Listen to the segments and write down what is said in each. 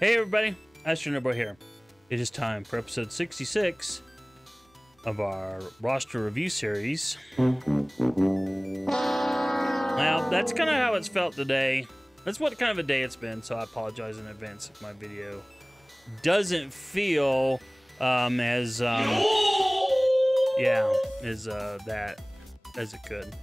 Hey everybody, AstroNerdBoy here. It is time for episode 66 of our roster review series. Now, that's kind of how it's felt today. That's what kind of a day it's been, so I apologize in advance if my video doesn't feel um, as, um, yeah, as uh, that as it could.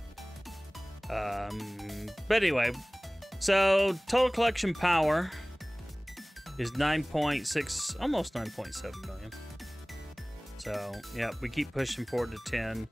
Um, but anyway, so total collection power is 9.6, almost 9.7 million. So, yeah, we keep pushing forward to 10.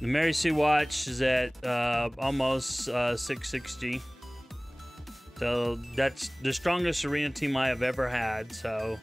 The Mary Sue watch is at uh, almost uh, 660. So that's the strongest arena team I have ever had. So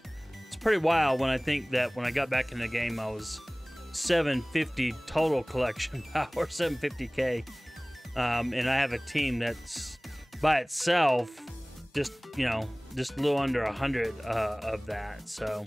it's pretty wild when I think that when I got back in the game, I was 750 total collection power, 750k, um, and I have a team that's by itself just you know just a little under a hundred uh, of that. So,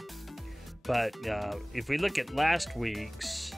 but uh, if we look at last week's,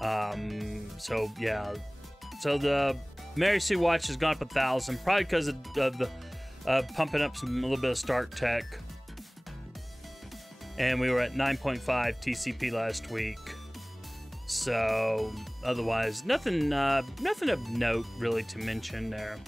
um, so yeah, so the Mary Sue watch has gone up a thousand, probably because of, of the uh, pumping up some a little bit of Stark Tech. And we were at 9.5 TCP last week. So otherwise, nothing, uh, nothing of note really to mention there.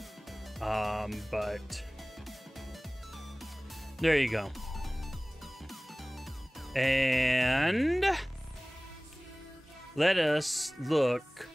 Um, but there you go. And let us look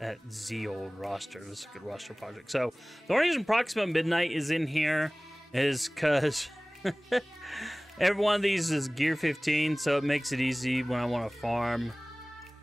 at the old roster. This is a good roster project. So the only reason Proxima Midnight is in here is because every one of these is gear 15, so it makes it easy when I want to farm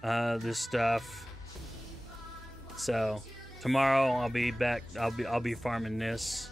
uh, this stuff. So tomorrow I'll be back. I'll be I'll be farming this.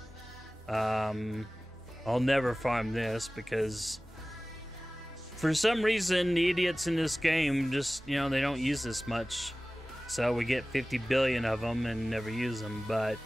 Um, I'll never farm this because for some reason the idiots in this game just you know they don't use this much. So we get 50 billion of them and never use them. But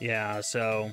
yeah, so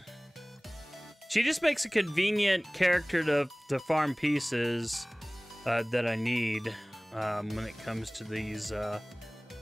she just makes a convenient character to to farm pieces uh, that I need um, when it comes to these uh,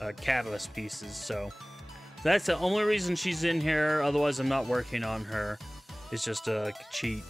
uh, catalyst pieces. So that's the only reason she's in here. Otherwise, I'm not working on her. It's just a cheat.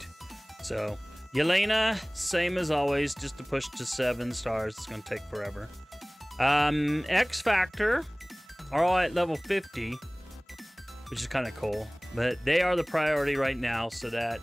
So Yelena, same as always, just to push to seven stars. It's going to take forever. Um, X Factor are all at level 50, which is kind of cool. But they are the priority right now, so that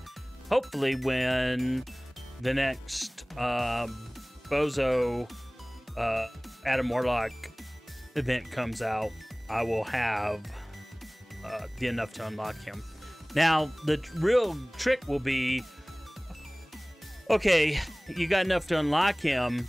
hopefully when the next uh, Bozo uh, Adam Warlock event comes out, I will have uh, the enough to unlock him. Now, the real trick will be okay, you got enough to unlock him,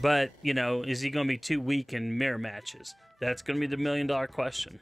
but, you know, is he going to be too weak in mirror matches? That's going to be the million dollar question.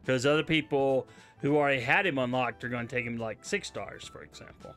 Because other people who already had him unlocked are going to take him like six stars, for example.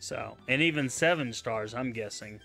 So, and even seven stars, I'm guessing.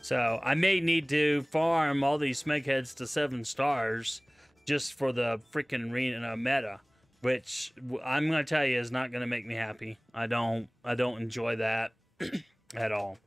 So I may need to farm all these smegheads to seven stars just for the freaking arena meta, which I'm gonna tell you is not gonna make me happy. I don't I don't enjoy that at all.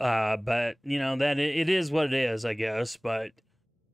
Uh, but you know that it, it is what it is, I guess. But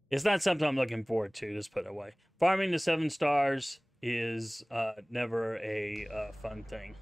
it's not something I'm looking forward to. Just put it away. Farming to seven stars is uh, never a uh, fun thing.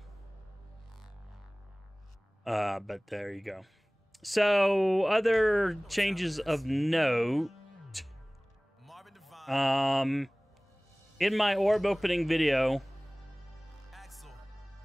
Uh, but there you go. So, other changes of note. Um, in my orb opening video,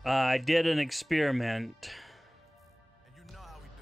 uh, I did an experiment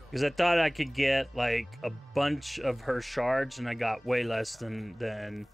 because I thought I could get like a bunch of her shards, and I got way less than than.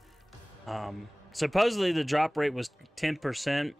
Um, supposedly the drop rate was ten percent,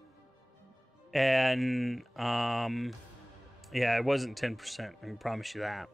and um, yeah, it wasn't 10%. I can promise you that.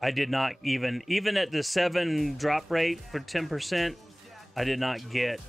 I did not even, even at the 7 drop rate for 10%, I did not get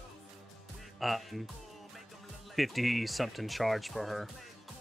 um, 50 something charge for her.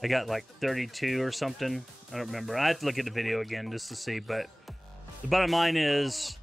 I got like 32 or something. I don't remember. I have to look at the video again just to see. But the bottom line is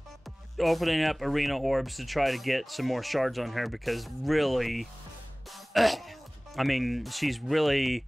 opening up arena orbs to try to get some more shards on her because really, I mean, she's really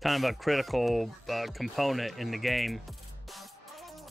kind of a critical uh, component in the game.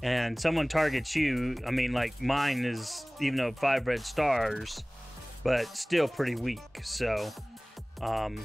And someone targets you, I mean, like mine is, even though five red stars, but still pretty weak. So, um,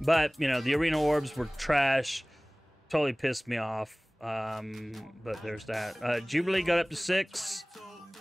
But, you know, the arena orbs were trash. Totally pissed me off. Um, but there's that. Uh, Jubilee got up to six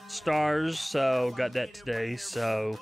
stars, so got that today. So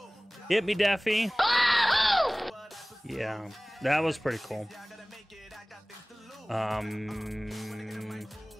hit me, Daffy. Yeah, that was pretty cool. Um,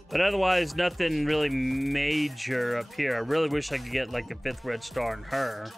but otherwise, nothing really major up here. I really wish I could get like a fifth red star in her.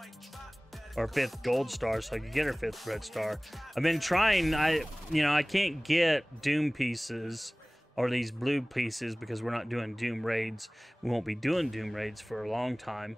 Or fifth gold star so I could get her fifth red star. I've been trying, I you know, I can't get Doom pieces or these blue pieces because we're not doing Doom raids. We won't be doing Doom raids for a long time.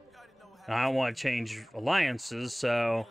And I want to change alliances, so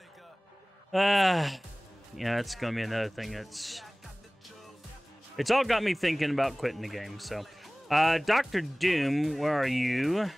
uh yeah, it's gonna be another thing that's it's all got me thinking about quitting the game, so uh, Doctor Doom, where are you?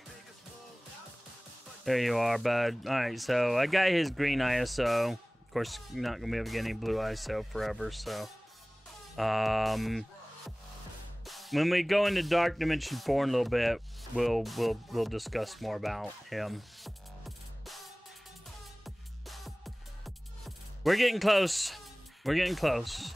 There you are, bud. Alright, so I got his green ISO. Of course, not to be able to get any blue ISO forever, so... Um, when we go into Dark Dimension 4 in a little bit, we'll, we'll, we'll discuss more about him. We're getting close. We're getting close.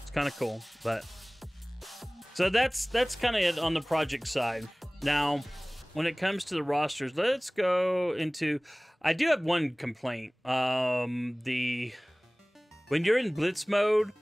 It's kind of cool, but... So that's that's kind of it on the project side. Now, when it comes to the rosters, let's go into. I do have one complaint. Um, the when you're in blitz mode,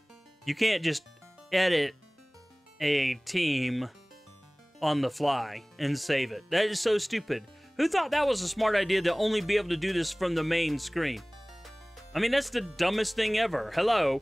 you can't just edit a team on the fly and save it. That is so stupid. Who thought that was a smart idea to only be able to do this from the main screen? I mean, that's the dumbest thing ever. Hello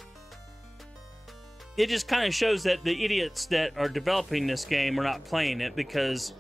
it just kind of shows that the idiots that are developing this game are not playing it because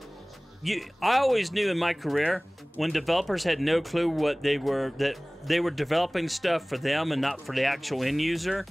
you I always knew in my career when developers had no clue what they were that they were developing stuff for them and not for the actual end user.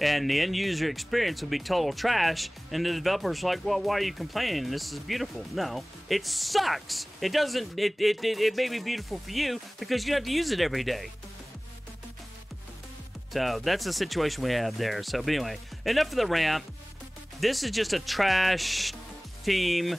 And the end user experience would be total trash and the developers are like well why are you complaining? This is beautiful. No it sucks. It doesn't it, it, it, it may be beautiful for you because you have to use it every day. So that's the situation we have there. So, but anyway, enough of the ramp. This is just a trash team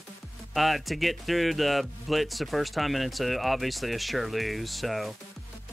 uh, to get through the blitz the first time, and it's a, obviously a sure lose. So,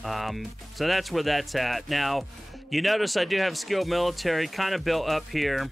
um, so that's where that's at. Now, you notice I do have skilled military kind of built up here.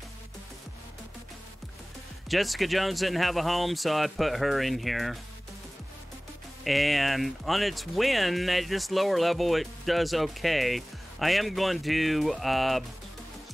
Jessica Jones didn't have a home, so I put her in here. And on its win, at this lower level, it does okay. I am going to, uh,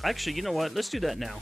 actually, you know what? Let's do that now.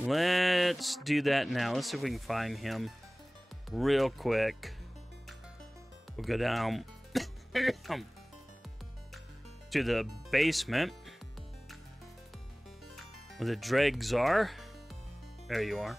Let's do that now. Let's see if we can find him real quick. We'll go down to the basement where the dregs are. There you are.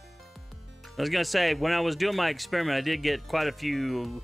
I was going to say, when I was doing my experiment, I did get quite a few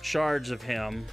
shards of him.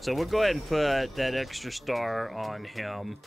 So we'll go ahead and put that extra star on him.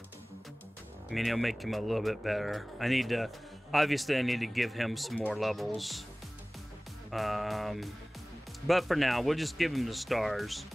I mean, it'll make him a little bit better. I need to, obviously I need to give him some more levels. Um, but for now, we'll just give him the stars.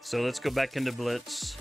So let's go back into Blitz.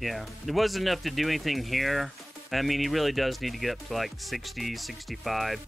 Yeah, it wasn't enough to do anything here. I mean, he really does need to get up to like 60, 65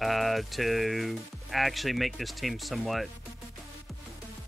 uh, to actually make this team somewhat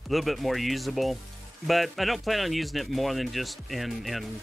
a little bit more usable. But I don't plan on using it more than just in in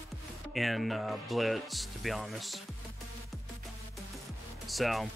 in uh, Blitz, to be honest. So, all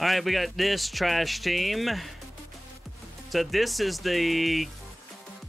right, we got this trash team. So this is the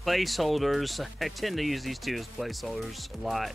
placeholders. I tend to use these two as placeholders a lot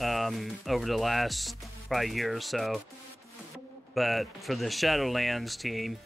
um, over the last probably year or so. But for the Shadowlands team,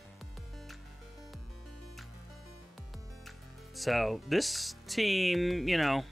so this team, you know,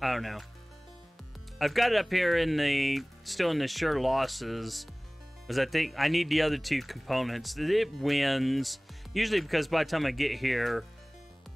I don't know. I've got it up here in the still in the sure losses because I think I need the other two components. It wins usually because by the time I get here,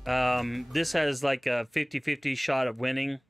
um, this has like a 50-50 shot of winning.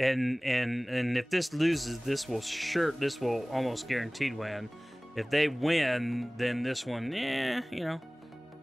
And and and if this loses, this will sure this will almost guaranteed win. If they win, then this one, yeah, you know,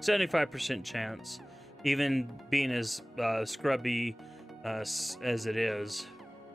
75% chance. Even being as uh, scrubby uh, as it is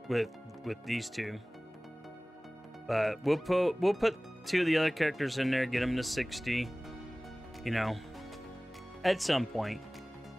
with with these two. But we'll put we'll put two of the other characters in there, get them to 60. You know, at some point.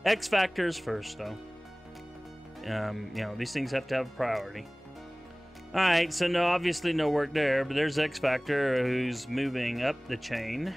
X Factors first, though. Um, you know, these things have to have a priority. All right, so no, obviously no work there, but there's X Factor who's moving up the chain.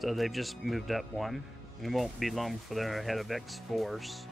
So they've just moved up one. It won't be long before they're ahead of X Force,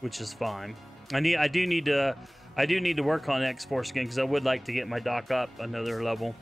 which is fine. I need, I do need to, I do need to work on X Force again because I would like to get my dock up another level.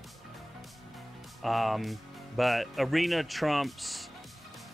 Um, but arena trumps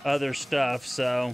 other stuff, so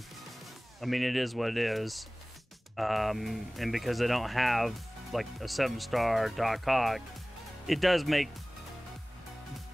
I mean it is what it is. Um, and because I don't have like a seven star Doc Ock, it does make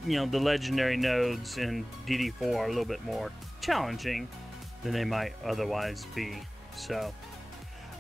you know the legendary nodes in DD4 a little bit more challenging than they might otherwise be. So,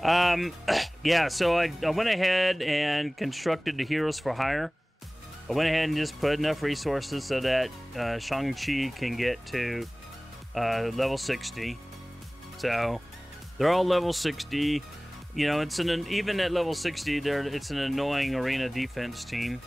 um, yeah, so I, I went ahead and constructed the Heroes for Hire. I went ahead and just put enough resources so that uh, Shang-Chi can get to uh, level 60. So they're all level 60. You know, it's an even at level 60, there it's an annoying arena defense team.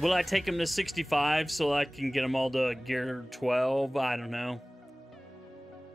Will I take them to 65 so I can get them all to gear 12? I don't know.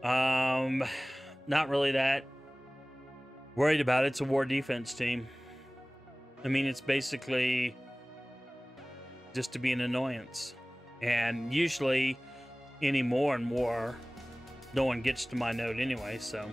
Um, not really that worried about it. It's a war defense team. I mean, it's basically just to be an annoyance. And usually, any more and more, no one gets to my node anyway, so.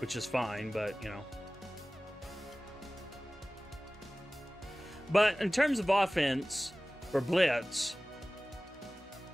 Which is fine, but, you know. But in terms of offense for Blitz,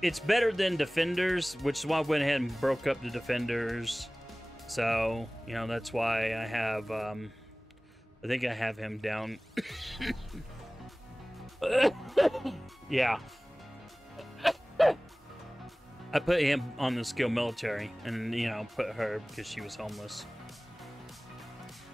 it's better than Defenders, which is why I went ahead and broke up the Defenders. So, you know, that's why I have, um, I think I have him down. yeah. I put him on the skill military and, you know, put her because she was homeless.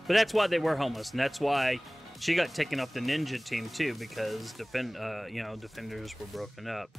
But that's why they were homeless, and that's why she got taken off the ninja team too because defend, uh, you know, defenders were broken up.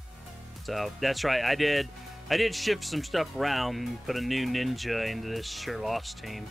So that's right. I did, I did shift some stuff around, put a new ninja into this sure lost team.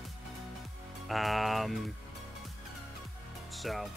Um. So.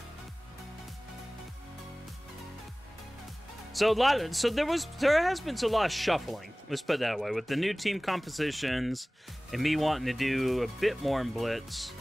So a lot of, so there was there has been a lot of shuffling. Let's put it that way with the new team compositions and me wanting to do a bit more in blitz.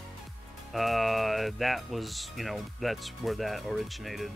Uh, that was, you know, that's where that originated.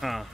Huh.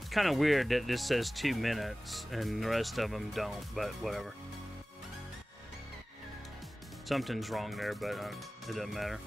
It's kind of weird that this says two minutes and the rest of them don't, but whatever. Something's wrong there, but uh, it doesn't matter.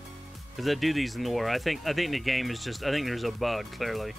Because I do these in the war. I think I think the game is just I think there's a bug clearly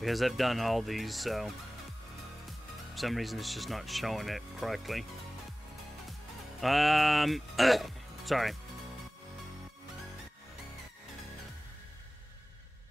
because I've done all these, so for some reason it's just not showing it correctly. Um, sorry.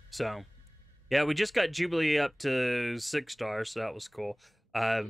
So, yeah, we just got Jubilee up to six stars, so that was cool. Uh,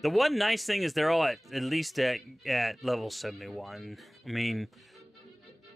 the one nice thing is they're all at at least at at level seventy one. I mean,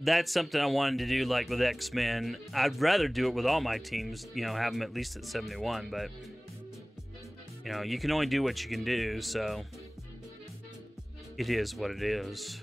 that's something I wanted to do, like with X Men. I'd rather do it with all my teams, you know, have them at least at seventy one, but you know, you can only do what you can do, so it is what it is.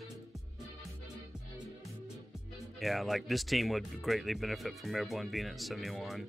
Yeah, like this team would greatly benefit from everyone being at 71.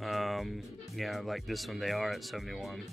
Um, yeah, like this one, they are at 71.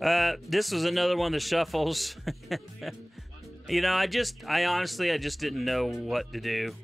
Uh, this was another one of the shuffles. you know, I just, I honestly, I just didn't know what to do.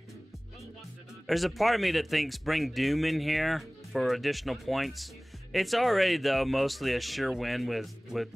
There's a part of me that thinks bring Doom in here for additional points. It's already though mostly a sure win with with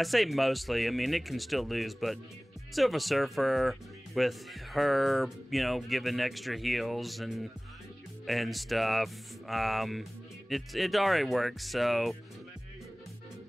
I say mostly. I mean, it can still lose, but Silver Surfer with her, you know, giving extra heals and and stuff. Um, it it already works. So,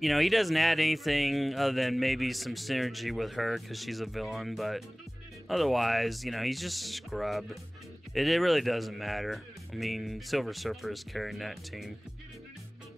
you know, he doesn't add anything other than maybe some synergy with her because she's a villain. But otherwise, you know, he's just scrub. It, it really doesn't matter. I mean, Silver Surfer is carrying that team.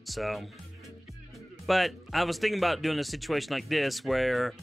So, but I was thinking about doing a situation like this where,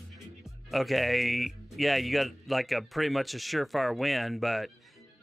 okay, yeah, you got like a pretty much a surefire win, but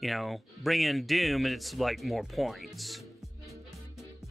you know, bring in Doom and it's like more points.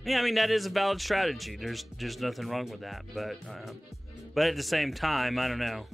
Yeah, I mean that is a valid strategy. There's there's nothing wrong with that, but uh, but at the same time, I don't know.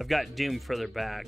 I've got Doom further back.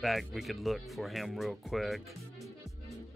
Back, we could look for him real quick.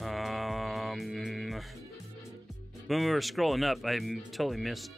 Um, when we were scrolling up, I totally missed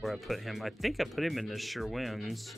where I put him. I think I put him in the sure wins.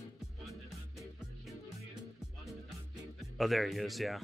Oh, there he is. Yeah.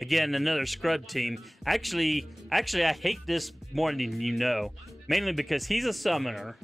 Again, another scrub team. Actually, actually, I hate this more than you know. Mainly because he's a summoner,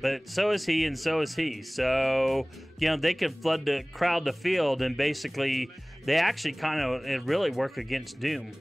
but so is he, and so is he. So you know they could flood the crowd the field, and basically they actually kind of really work against Doom.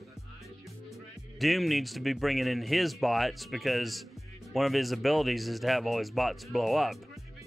Doom needs to be bringing in his bots because one of his abilities is to have all his bots blow up.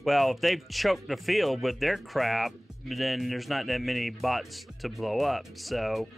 Well, if they've choked the field with their crap, then there's not that many bots to blow up. So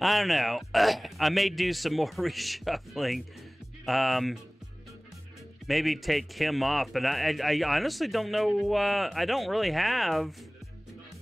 I don't know. I may do some more reshuffling. Um, maybe take him off, but I, I, I honestly don't know. Uh, I don't really have.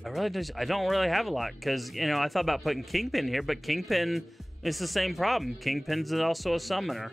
I really just, I don't really have a lot because you know I thought about putting Kingpin here, but Kingpin is the same problem. Kingpin's also a summoner,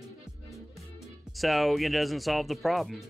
so it doesn't solve the problem.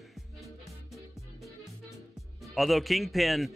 Although Kingpin,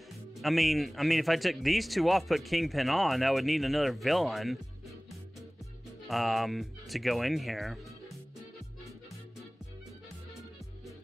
I mean, I mean, if I took these two off, put Kingpin on, I would need another villain um, to go in here.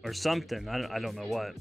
Or something. I don't, I don't know what.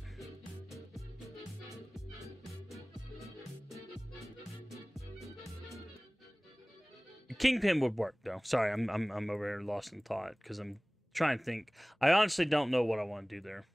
Kingpin would work though. Sorry, I'm I'm I'm over here lost in thought because I'm trying to think. I honestly don't know what I want to do there.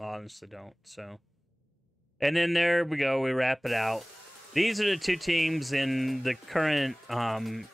Honestly don't. So, and then there we go. We wrap it out. These are the two teams in the current um,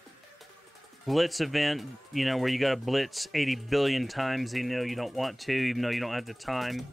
blitz event, you know, where you got to blitz 80 billion times, you know, you don't want to, even though you don't have the time.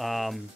Um,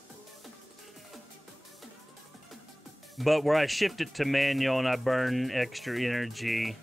but where I shift it to manual and I burn extra energy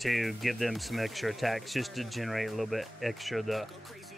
to give them some extra attacks just to generate a little bit extra the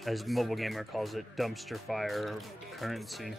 as mobile gamer calls it dumpster fire currency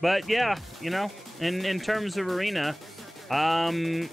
But yeah, you know, in in terms of arena, um,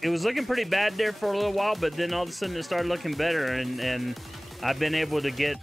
it was looking pretty bad there for a little while, but then all of a sudden it started looking better, and and I've been able to get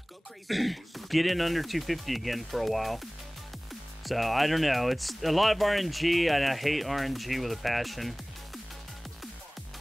get in under 250 again for a while. So I don't know. It's a lot of RNG, and I hate RNG with a passion.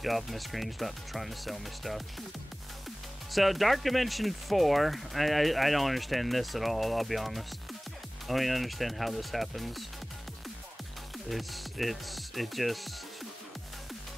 Get off my screen. Stop trying to sell me stuff. So Dark Dimension 4, I, I, I don't understand this at all. I'll be honest. I don't understand how this happens. It's, it's, it just,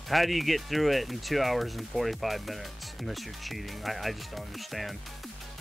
how do you get through it in two hours and 45 minutes unless you're cheating? I, I just don't understand.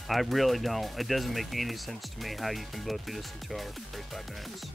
I really don't. It doesn't make any sense to me how you can blow through this in two hours and 45 minutes.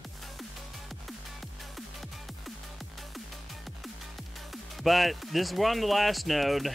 But this we're on the last node.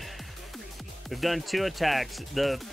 We've done two attacks. The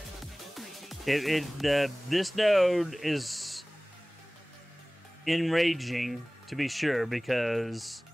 it, it the this node is enraging to be sure because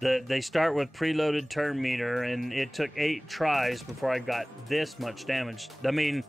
the they start with preloaded turn meter and it took eight tries before I got this much damage. I mean,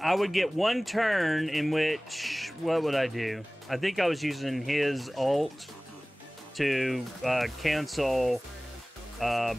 I would get one turn in which what would I do? I think I was using his ult to uh, cancel uh,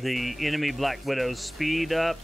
the enemy Black Widow's speed up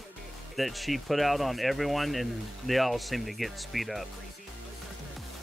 that she put out on everyone, and they all seem to get speed up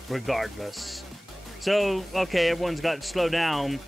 regardless. So, okay, everyone's got to slow down,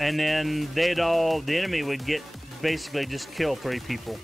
and then they'd all, the enemy would get basically just kill three people.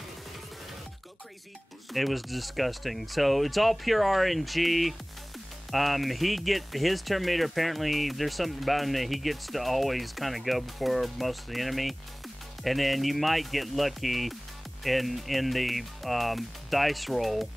It was disgusting. So it's all pure RNG. Um, he get his turn meter. Apparently, there's something about him that he gets to always kind of go before most of the enemy, and then you might get lucky in in the um, dice roll,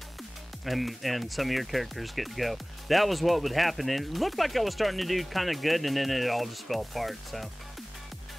and and some of your characters get to go that was what would happen. And it looked like I was starting to do kind of good, and then it all just fell apart. So,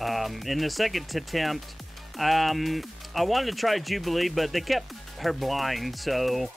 um, in the second attempt, um, I wanted to try Jubilee, but they kept her blind. So,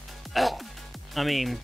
I mean,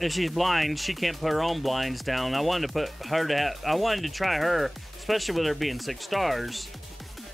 if she's blind, she can't put her own blinds down. I wanted to put her to have, I wanted to try her, especially with her being six stars,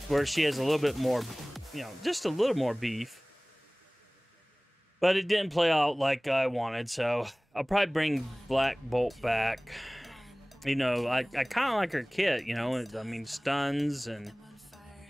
where she has a little bit more, you know, just a little more beef. But it didn't play out like I wanted, so I'll probably bring Black Bolt back. You know, I, I kind of like her kit, you know, I mean, stuns and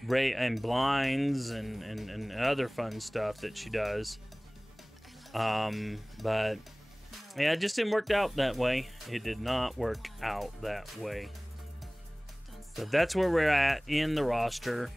ray and blinds and, and, and other fun stuff that she does. Um, but Yeah, it just didn't work out that way. It did not work out that way. So that's where we're at in the roster.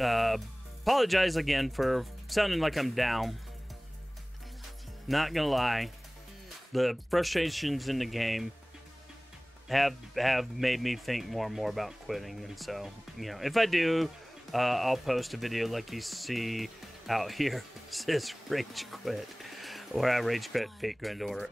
Uh, apologize again for sounding like I'm down. Not gonna lie, the frustrations in the game have have made me think more and more about quitting. And so, you know, if I do, uh, I'll post a video like you see out here. Says rage quit, or I rage quit Fate Grand Order.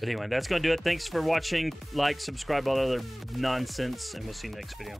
But anyway, that's gonna do it. Thanks for watching. Like, subscribe, all other nonsense, and we'll see you next video.